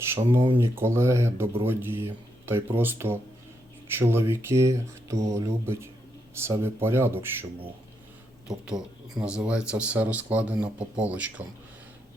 Шановні колеги, добродії та й просто чоловіки, хто любить себе порядок, щоб був. Тобто називається все розкладено по полочкам.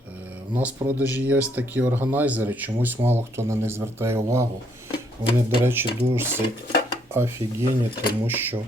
Е, У нас в продажі є такі органайзери, чомусь мало хто на них звертає увагу. Вони, до речі, дуже офігенні, тому що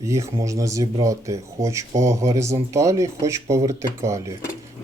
їх можна зібрати хоч по горизонталі, хоч по вертикалі.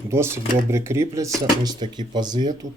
Досить добре кріпляться, ось такі пази тут.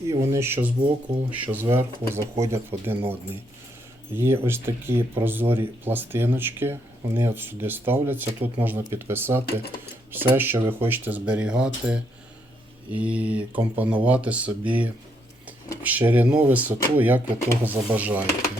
І вони що збоку, що зверху заходять один одний. Є ось такі прозорі пластиночки, вони от сюди ставляться. Тут можна підписати все, що ви хочете зберігати і компонувати собі ширину, висоту, як ви того забажаєте.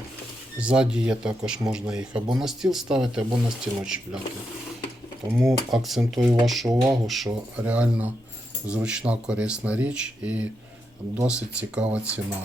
Ззаді є також можна їх або на стіл ставити, або на стіну чіпляти. Тому акцентую вашу увагу, що реально зручна корисна річ і досить цікава ціна.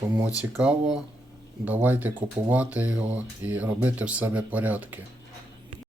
Кому цікаво, давайте купувати його і робити в себе порядки.